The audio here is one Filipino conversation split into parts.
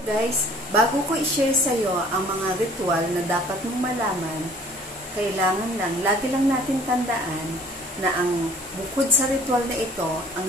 Guys, bago ko i-share sa iyo ang mga ritual na dapat mong malaman, kailangan lang, lagi lang natin tandaan na ang bukod sa ritual na ito, ang,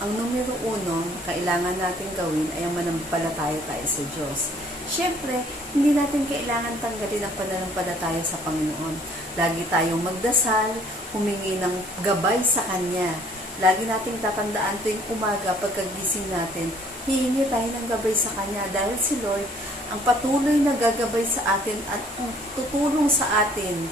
ang numero uno na kailangan natin gawin ay ang manampalataya tayo sa Diyos. Siyempre, hindi natin kailangan tanggalin ang pananampalataya sa Panginoon. Lagi tayong magdasal, humingi ng gabay sa Kanya. Lagi nating tatandaan tuwing umaga pagkagising natin, hihingi tayo ng gabay sa Kanya dahil si Lord ang patuloy na gagabay sa atin at ang tutulong sa atin.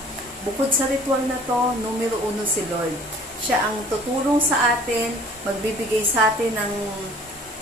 Bukod sa ritual na to, numero uno si Lord. Siya ang tutulong sa atin, magbibigay sa atin ng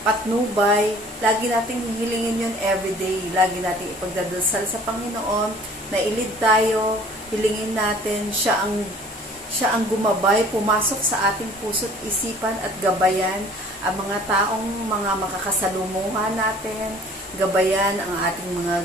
patnubay. Lagi nating hihilingin yun everyday. Lagi nating ipagdadasal sa Panginoon na ilid tayo, hilingin natin siya ang siya ang gumabay, pumasok sa ating puso't isipan at gabayan ang mga taong mga makakasalumuhan natin, gabayan ang ating mga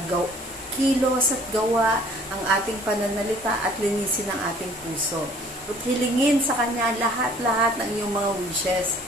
kilos at gawa, ang ating pananalita at linisin ang ating puso. At hilingin sa Kanya lahat-lahat ng iyong mga wishes.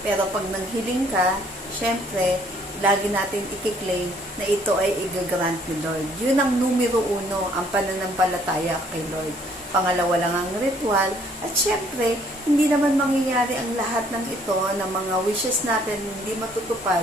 Pero pag nanghiling ka, syempre, lagi natin ikiklaim na ito ay igagrant ni Lord. Yun ang numero uno, ang pananampalataya kay Lord pangalawa lang ang ritual, at syempre, hindi naman mangyayari ang lahat ng ito, ng mga wishes natin hindi matutupad,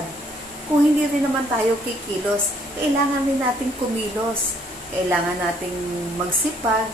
kung hindi rin naman tayo kikilos. Kailangan rin nating kumilos. Kailangan nating magsipag,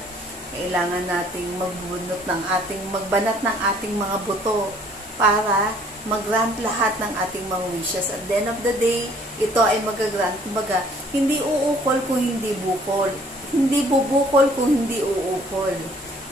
kailangan nating magbunot ng ating, magbanat ng ating mga buto para mag-grant lahat ng ating mga wishes. At the end of the day, ito ay mag-grant. Kumbaga, hindi uukol kung hindi bukol hindi bubukol kung hindi uukol.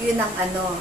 Yun ang ano.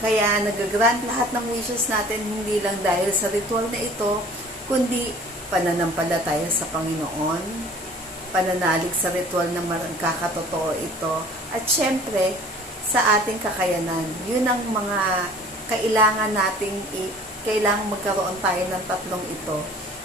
Kaya nagagrant lahat ng wishes natin hindi lang dahil sa ritual na ito, kundi pananampalataya sa Panginoon, pananalig sa ritual na kakatotoo ito, at syempre, sa ating kakayanan. Yun ang mga kailangan nating kailangan magkaroon tayo ng tatlong ito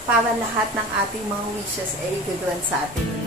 para lahat ng ating mga wishes ay igagrant sa ating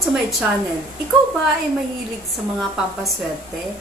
Welcome to my channel. Ikaw ba ay mahilig sa mga pampaswerte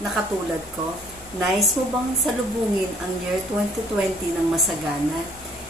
na katulad ko? Nice mo bang salubungin ang year 2020 ng masagana?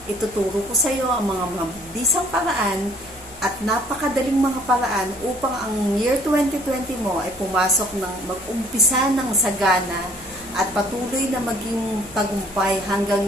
Ituturo ko sa iyo ang mga mabisang paraan at napakadaling mga paraan upang ang year 2020 mo ay pumasok ng mag-umpisa ng sagana at patuloy na maging tagumpay hanggang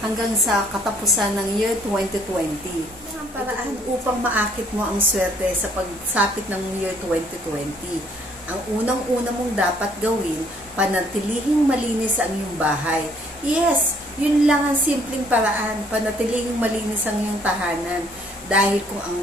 hanggang sa katapusan ng year 2020 paraan upang maakit mo ang swerte sa pagsapit ng year 2020. Ang unang-una mong dapat gawin, panatilihing malinis ang iyong bahay. Yes, yun lang ang simpleng paraan, panatilihing malinis ang iyong tahanan. Dahil kung ang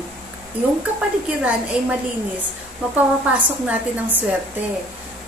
iyong kapaligiran ay malinis, mapapasok natin ang swerte.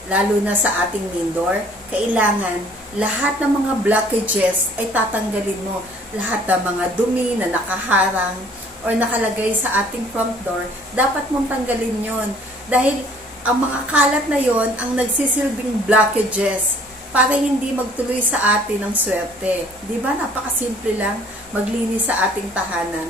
Lalo na sa ating main door, kailangan lahat ng mga blockages ay tatanggalin mo. Lahat ng mga dumi na nakaharang, or nakalagay sa ating front door, dapat mong tanggalin yon Dahil ang mga kalat na yon ang nagsisilbing blockages para hindi magtuloy sa atin ang swerte. Di ba? Napakasimple lang maglinis sa ating tahanan.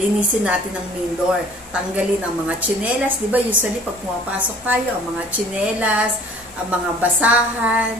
Linisin natin ang main door. Tanggalin ang mga chinelas. Di ba? Usually pag pumapasok tayo, ang mga chinelas, ang mga basahan,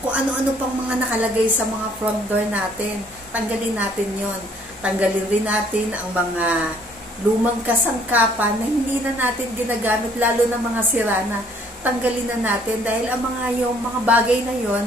kung ano-ano pang mga nakalagay sa mga front door natin. Tanggalin natin yon Tanggalin rin natin ang mga lumang kasangkapan na hindi na natin ginagamit, lalo na mga sirana. Tanggalin na natin dahil ang mga yung mga bagay na yon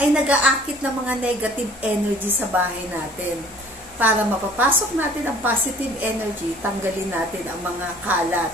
ay nag-aakit ng mga negative energy sa bahay natin. Para mapapasok natin ang positive energy, tanggalin natin ang mga kalat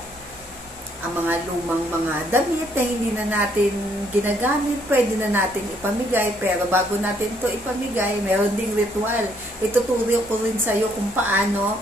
ang mga lumang mga damit na hindi na natin ginagamit, pwede na natin ipamigay. Pero bago natin to ipamigay, meron ding ritual. Ituturo ko rin sa iyo kung paano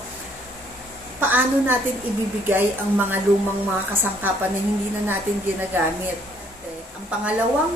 paano natin ibibigay ang mga lumang mga kasangkapan na hindi na natin ginagamit. Okay. Ang pangalawang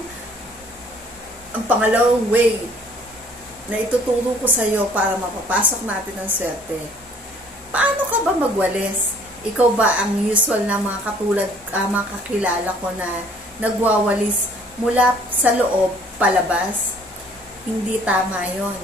ang pangalawang way na ituturo ko sa iyo para mapapasok natin ang swerte. Paano ka ba magwalis? Ikaw ba ang usual na mga katulad, uh, mga kakilala ko na nagwawalis mula sa loob palabas? Hindi tama yon.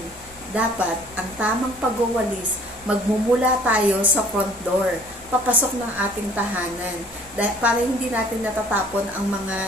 Dapat, ang tamang pagwawalis, magmumula tayo sa front door, papasok ng ating tahanan, dahil para hindi natin natatapon ang mga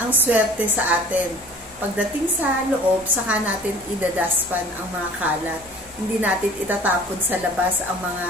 ang swerte sa atin. Pagdating sa loob, saka natin idadaspan ang mga kalat. Hindi natin itatapon sa labas ang mga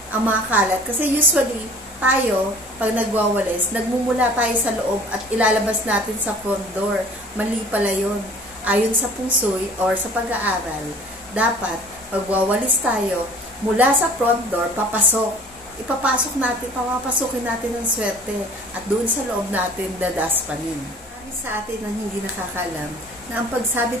ang mga kalat kasi usually tayo, pag nagwawalis, nagmumula tayo sa loob at ilalabas natin sa front door. Mali pala yun. Ayon sa pusoy or sa pag-aaral, dapat pagwawalis tayo, mula sa front door, papasok. Ipapasok natin, papapasokin natin ang swerte at doon sa loob natin dadaspanin. Marami sa atin ang hindi nakakalam na ang pagsabit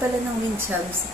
pala ng wind chimes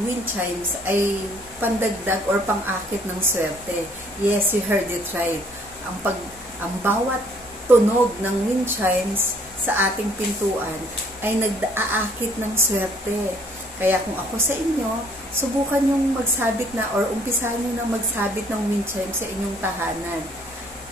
wind chimes ay pandagdag or pang-akit ng swerte. Yes, you heard it right ang pag ang bawat tunog ng wind chimes sa ating pintuan ay nagdaakit ng swerte. Kaya kung ako sa inyo, subukan yung magsabit na or umpisahan nyo na magsabit ng wind chimes sa inyong tahanan.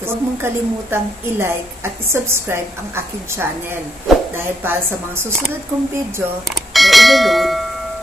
Huwag mong kalimutang i-like at i-subscribe ang aking channel. Dahil para sa mga susunod kong video na ilo-load,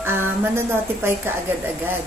uh, manonotify ka agad-agad.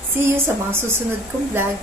See you sa mga susunod kong vlog.